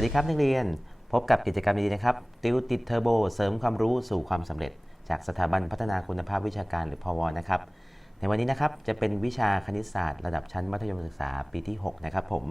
วัสดีครับนักเรียน พบกับกิจกรรมดีนะครับ ติวติดเทอร์โบ เสริมความรู้สู่ความสำเร็จ จากสถาบันพัฒนาคุณภาพวิชาการหรือพวนะครับ ในวันนี้นะครับจะเป็นวิชาคณิตศาสตร์ระดับชั้นมัธยมศึกษาปีที่ 6 นะครับ ผม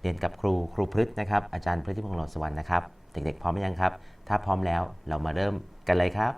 เรียนกับครูครูพฤษนะครับอาจารย์พฤติพงษ์หล่อสวรรค์นะครับเด็กๆพร้อมหรือยังครับ ถ้าพร้อมแล้วเรามาเริ่มกันเลยครับ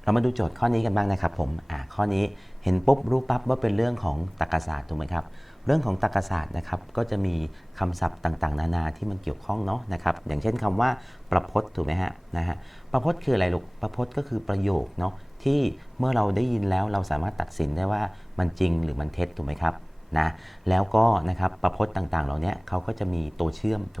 เรามาดูโจทย์ข้อนี้กันบ้างนะครับ ผมอ่าข้อนี้เห็นปุ๊บรู้ปั๊บว่าเป็นเรื่องของตรรกศาสตร์ถูกไหมครับ เรื่องของตรรกศาสตร์นะครับก็จะมีคำศัพท์ต่างๆ นานาที่มันเกี่ยวข้องเนาะนะครับอย่างเช่นคำว่าประพจน์ถูกไหมฮะนะฮะประพจน์คืออะไรลูกประพจน์ก็คือประโยคเนาะที่เมื่อเราได้ยินแล้วเราสามารถตัดสินได้ว่ามันจริงหรือมันเท็จถูกไหมครับนะแล้วก็นะครับประพจน์ต่างๆ เหล่านี้เขาก็จะมีตัวเชื่อมถู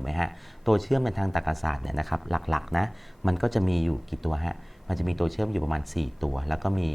กไหมฮะตัวเชื่อมในทางตรรกศาสตร์เนี่ยนะครับหลักๆนะมันก็จะมีอยู่กี่ตัวฮะมันจะมีตัวเชื่อมอยู่ประมาณ 4 ตัว แล้วก็มี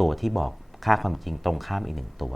ตัวที่บอกค่าความจริงตรงข้ามอีกหนึ่งตัว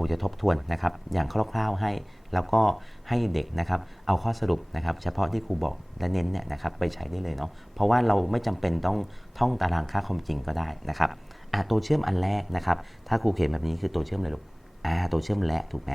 รูจะทบทวนนะครับอย่างคร่าวๆให้ แล้วก็ให้เด็กนะครับเอาข้อสรุปนะครับเฉพาะที่ครูบอกและเน้นเนี่ยนะครับไปใช้ได้เลยเนาะเพราะว่าเราไม่จำเป็นต้องท่องตารางค่าความจริงก็ได้นะครับอะตัวเชื่อมอันแรกนะครับถ้าครูเขียนแบบนี้คือตัวเชื่อมอะไรลูกอ่าตัวเชื่อมและถูกไหม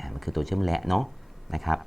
อ่ามันคือตัวเชื่อมและเนาะนะครับ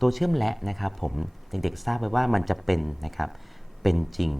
ตัวเชื่อมและนะครับผมเด็กๆทราบไปว่ามันจะเป็นนะครับเป็นจริง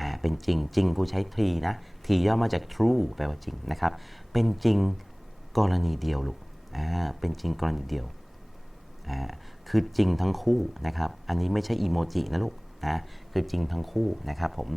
อ่าเป็นจริงจริงกูใช้ tree นะ t ย่อมาจาก true แปลว่าจริงนะครับเป็นจริง กรณีเดียวลูกอ่าเป็นจริงกรณีเดียวอ่าคือจริงทั้งคู่นะครับ อันนี้ไม่ใช่อีโมจินะลูกนะคือจริงทั้งคู่นะครับผม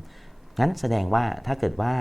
งั้นแสดงว่าถ้าเกิดว่า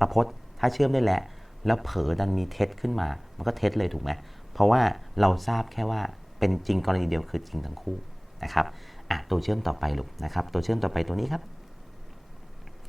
ประพจน์ถ้าเชื่อมได้แล้วแล้วเผลอดันมีเท็จขึ้นมา มันก็เท็จเลยถูกไหมเพราะว่าเราทราบแค่ว่าเป็นจริงกรณีเดียวคือจริงทั้งคู่นะครับอะตัวเชื่อมต่อไปลูกนะครับ ตัวเชื่อมต่อไปตัวนี้ครับ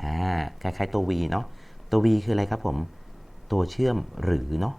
อ่าคล้ายๆตัว v เนาะตัว v คืออะไรครับผม ตัวเชื่อมหรือเนาะ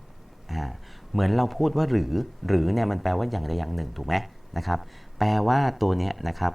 เหมือนเราพูดว่าหรือ หรือเนี่ยมันแปลว่าอย่างใดอย่างหนึ่งถูกไหมนะครับแปลว่าตัวเนี้ยนะครับ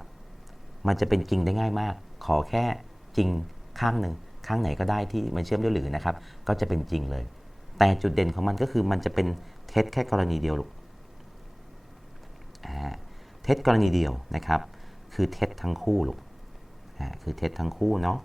มันจะเป็นจริงได้ง่ายมาก ขอแค่จริงข้างหนึ่งข้างไหนก็ได้ที่มันเชื่อมด้วยหรือนะครับ ก็จะเป็นจริงเลย แต่จุดเด่นของมันก็คือมันจะเป็นเท็จแค่กรณีเดียวลูกเท็จกรณีเดียวนะครับ คือเท็จทั้งคู่ลูกคือเท็จทั้งคู่เนาะ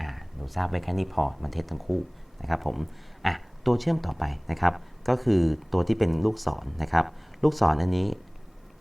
อ่าหนูทราบไว้แค่นี้พอมันเท็จทั้งคู่นะครับผมอะตัวเชื่อมต่อไปนะครับ ก็คือตัวที่เป็นลูกศรนะครับ ลูกศรอันนี้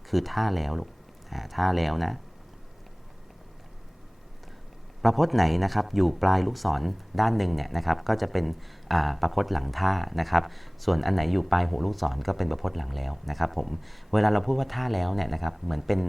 คือท่าแล้วลูกท่าแล้วนะ ประพจน์ไหนนะครับ อยู่ปลายลูกศรด้านหนึ่งเนี่ยนะครับ ก็จะเป็นประพจน์หลังท่านะครับ ส่วนอันไหนอยู่ปลายหัวลูกศรก็เป็นประพจน์หลังแล้วนะครับ ผม เวลาเราพูดว่าท่าแล้วเนี่ยนะครับ เหมือนเป็น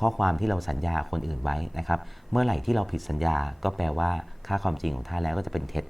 ข้อความที่เราสัญญาคนอื่นไว้นะครับ เมื่อไหร่ที่เราผิดสัญญา ก็แปลว่าค่าความจริงของท่าแล้วก็จะเป็นเท็จ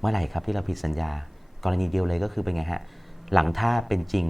เมื่อไหร่ครับที่เราผิดสัญญา กรณีเดียวเลยก็คือเป็นไงฮะหลังท่าเป็นจริง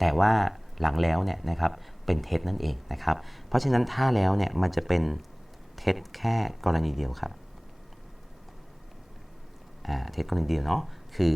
แต่ว่าหลังแล้วเนี่ยนะครับเป็นเท็จนั่นเองนะครับ เพราะฉะนั้นท่าแล้วเนี่ยมันจะเป็นเท็จแค่กรณีเดียวครับเท็จกรณีเดียวเนาะคือ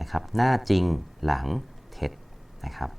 นะครับหน้าจริงหลังเท็จนะครับ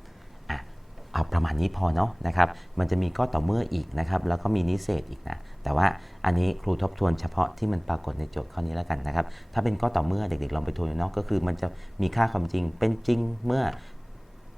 เอาประมาณนี้พอเนาะนะครับ มันจะมีก็ต่อเมื่ออีกนะครับ แล้วก็มีนิเศษอีกนะ แต่ว่าอันนี้ครูทบทวนเฉพาะที่มันปรากฏในโจทย์ข้อนี้แล้วกันนะครับ ถ้าเป็นก็ต่อเมื่อเด็กๆลองไปทวนเนาะ ก็คือมันจะมีค่าความจริง เป็นจริงเมื่อ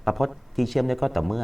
ประพจน์ที่เชื่อมด้วยก็ต่อเมื่อ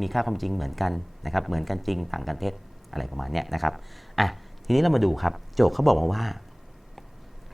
มีค่าความจริงเหมือนกันนะครับ เหมือนกันจริงต่างกันเท็จอะไรประมาณเนี้ยนะครับ อะ ทีนี้เรามาดูครับ โจทย์เขาบอกมาว่า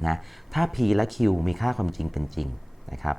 นะ ถ้า p และ q มีค่าความจริงเป็นจริงนะครับ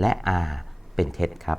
และ r เป็นเท็จครับ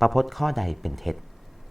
ประพจน์ข้อใดเป็นเท็จ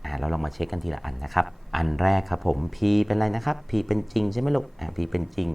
อ่าเราลองมาเช็คกันทีละอันนะครับ อันแรกครับผม p เป็นอะไรนะครับ p เป็นจริงใช่ไหมลูกอ่า p เป็นจริง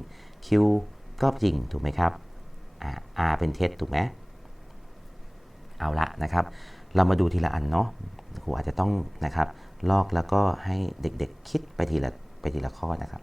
q ก็จริงถูกไหมครับอ่า r เป็นเท็จถูกไหมเอาละนะครับ เรามาดูทีละอันเนาะครูอาจจะต้องนะครับ ลอกแล้วก็ให้เด็กๆคิดไปทีละไปทีละข้อนะครับ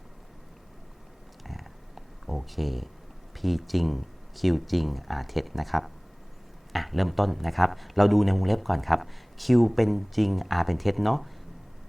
อโอเค P จริง Q จริง R เท็จนะครับ อะเริ่มต้นนะครับ เราดูในวงเล็บก่อนครับ Q เป็นจริง R เป็นเท็จเนาะ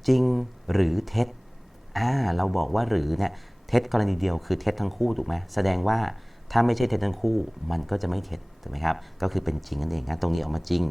จริงหรือเท็จอ่าเราบอกว่าหรือเนี่ยเท็จกรณีเดียวคือเท็จทั้งคู่ถูกไหมแสดงว่าถ้าไม่ใช่เท็จทั้งคู่ มันก็จะไม่เท็จถูกไหมครับ ก็คือเป็นจริงนั่นเองนะตรงนี้ออกมาจริง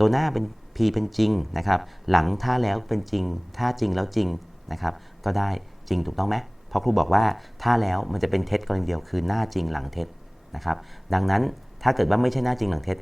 ตัวหน้าเป็น P เป็นจริงนะครับ หลังท่าแล้วเป็นจริงท่าจริงแล้วจริงนะครับ ก็ได้จริงถูกต้องไหมเพราะครูบอกว่าท่าแล้วมันจะเป็นเท็จกรณีเดียวคือหน้าจริงหลังเท็จนะครับ ดังนั้น ถ้าเกิดว่าไม่ใช่หน้าจริงหลังเท็จ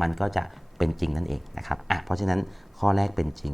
มันก็จะเป็นจริงนั่นเองนะครับอะเพราะฉะนั้นข้อแรกเป็นจริง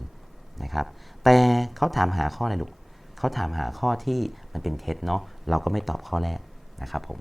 นะครับ แต่เขาถามหาข้ออะไรลูกเขาถามหาข้อที่มันเป็นเท็จเนาะเราก็ไม่ตอบข้อแรกนะครับผม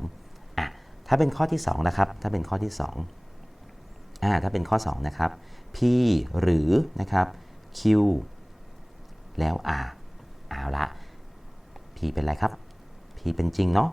อะถ้าเป็นข้อที่2นะครับ ถ้าเป็นข้อที่2อ่าถ้าเป็นข้อ2นะครับ P หรือนะครับ Q แล้ว R เอาละ P เป็นอะไรครับ P เป็นจริงเนาะ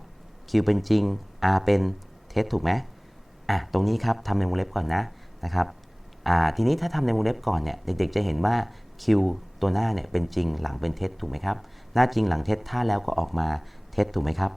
Q เป็นจริง R เป็นเท็จถูกไหม อะตรงนี้ครับทำในวงเล็บก่อนนะนะครับอ่าทีนี้ถ้าทำในวงเล็บก่อนเนี่ยเด็กๆจะเห็นว่า Q ตัวหน้าเนี่ยเป็นจริงหลังเป็นเท็จถูกไหมครับหน้าจริงหลังเท็จถ้าแล้วก็ออกมาเท็จถูกไหมครับ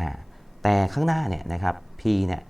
อ่าแต่ข้างหน้าเนี่ยนะครับ P เนี่ย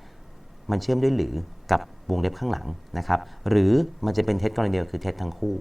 มันเชื่อมด้วยหรือกับวงเล็บข้างหลังนะครับหรือมันจะเป็นเท็จกรณีเดียวคือเท็จทั้งคู่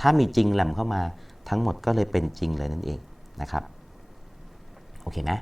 ถ้ามีจริงแหลมเข้ามาทั้งหมดก็เลยเป็นจริงเลยนั่นเองนะครับโอเคไหม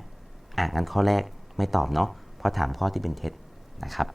อะงั้นข้อแรกไม่ตอบเนาะเพราะถามข้อที่เป็นเท็จ นะครับ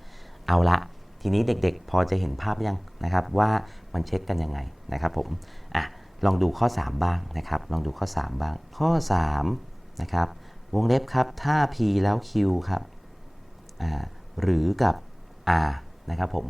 เอาละทีนี้เด็กๆ พอจะเห็นภาพยังนะครับว่ามันเช็คกันยังไงนะครับผมอะลองดูข้อ 3 บ้างนะครับ ลองดูข้อ 3 บ้าง ข้อ3นะครับวงเล็บครับถ้า p แล้ว q ครับอ่าหรือกับ r นะครับผม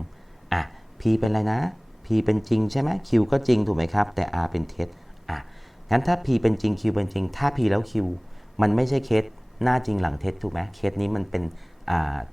อะ p เป็นอะไรนะ p เป็นจริงใช่ไหม q ก็จริงถูกไหมครับ แต่ r เป็นเท็จอะงั้นถ้า p เป็นจริง q เป็นจริง ถ้า p แล้ว q มันไม่ใช่เคสหน้าจริงหลังเท็จถูกไหมเคสนี้มันเป็น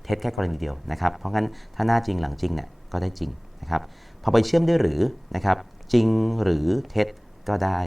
เท็จแค่กรณีเดียวนะครับ เพราะงั้นถ้าหน้าจริงหลังจริงเนี่ยก็ได้จริงนะครับ พอไปเชื่อมด้วยหรือนะครับจริงหรือเท็จก็ได้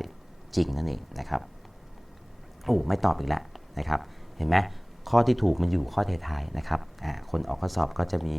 จริงนั่นเองนะครับโอ้ไม่ตอบอีกแล้วนะครับ เห็นไหมข้อที่ถูกมันอยู่ข้อท้ายๆนะครับอ่าคนออกข้อสอบก็จะมี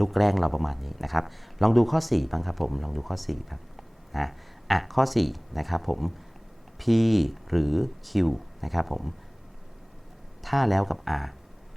ลูกแรงเราประมาณนี้นะครับ ลองดูข้อ4บ้างครับผม ลองดูข้อ4ครับนะอะข้อ4นะครับผม P หรือ Q นะครับผม ถ้าแล้วกับ R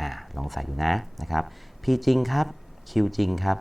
อ่าลองใส่ดูนะนะครับ P จริงครับ Q จริงครับ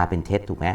R เป็นเท็จถูกไหม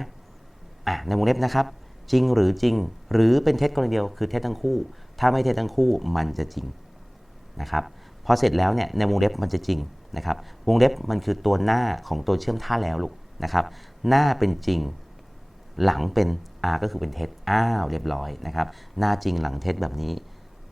อ่าในวงเล็บนะครับ จริงหรือจริง หรือเป็นเท็จกรณีเดียวคือเท็จทั้งคู่ ถ้าไม่เท็จทั้งคู่มันจะจริงนะครับพอเสร็จแล้วเนี่ยในวงเล็บมันจะจริงนะครับ วงเล็บมันคือตัวหน้าของตัวเชื่อมท่าแล้วลูกนะครับ หน้าเป็นจริง หลังเป็น R ก็คือเป็นเท็จอ้าวเรียบร้อยนะครับ หน้าจริงหลังเท็จแบบนี้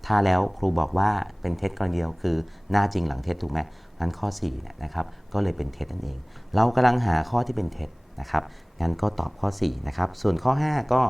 ถ้าแล้วครูบอกว่าเป็นเท็จกรณีเดียวคือหน้าจริงหลังเท็จถูกไหม นั้นข้อ4เนี่ยนะครับก็เลยเป็นเท็จนั่นเอง เรากำลังหาข้อที่เป็นเท็จนะครับงั้นก็ตอบข้อ4นะครับส่วนข้อ 5 ก็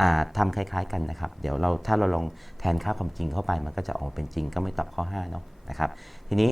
อ่าทำคล้ายๆกันนะครับ เดี๋ยวเราถ้าเราลองแทนค่าความจริงเข้าไปมันก็จะออกมาเป็นจริงก็ไม่ตอบข้อ5เนาะนะครับทีนี้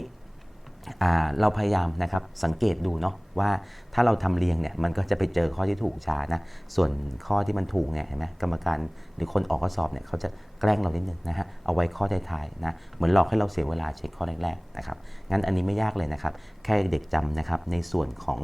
เราพยายามนะครับสังเกตดูเนาะว่าถ้าเราทำเรียงเนี่ยมันก็จะไปเจอข้อที่ถูกช้านะส่วนข้อที่มันถูกเนี่ยเห็นไหมกรรมการหรือคนออกข้อสอบเนี่ยเขาจะแกล้งเรานิดนึงนะฮะเอาไว้ข้อท้ายๆนะเหมือนหลอกให้เราเสียเวลาเช็คข้อแรกๆนะครับงั้นอันนี้ไม่ยากเลยนะครับ แค่เด็กจำนะครับในส่วนของ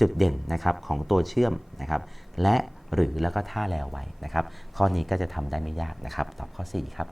จุดเด่นนะครับของตัวเชื่อมนะครับและหรือแล้วก็ท่าแล้วไว้นะครับ ข้อนี้ก็จะทำได้ไม่ยากนะครับ ตอบข้อ 4 ครับ